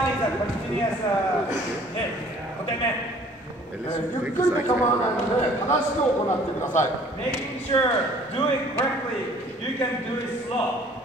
one is a continuous uh, hit. 固定面。えーゆっくりと構わないので正しく行ってください Making sure do it correctly. You can do it slow.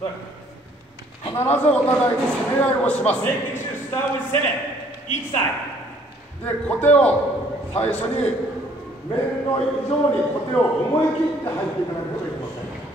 Look, 必ずお互いに攻め合いをします making sure start with seven each side. で小手を最初に面の以上に小手を思い切って入っていかなければいけません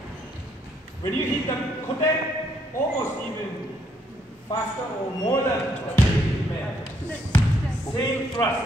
When you hit the kote, almost even faster or more than man. Same thrust.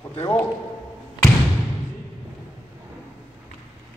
小手を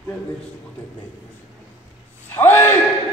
でネクスト小手メインですはい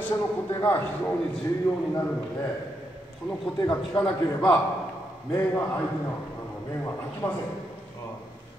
最初の小手が非常に重要になるのでこの小手が効かなければ面は相手のあの面は開きません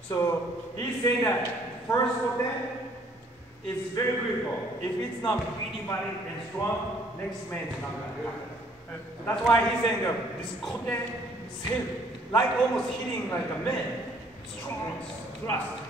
So he's saying that first kote is very critical. If it's not really valid and strong, next man is not going to happen. That's why he's saying that this kote is like almost hitting like a man. Strong thrust.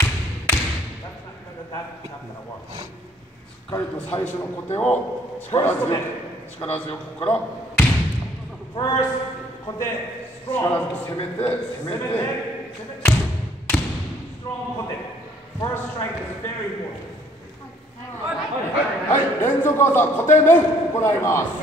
That's not gonna, that's not gonna work. しっかりと最初のコテを力強く力強くここから。力強く攻めて攻めて。はい。連続技コテで行います。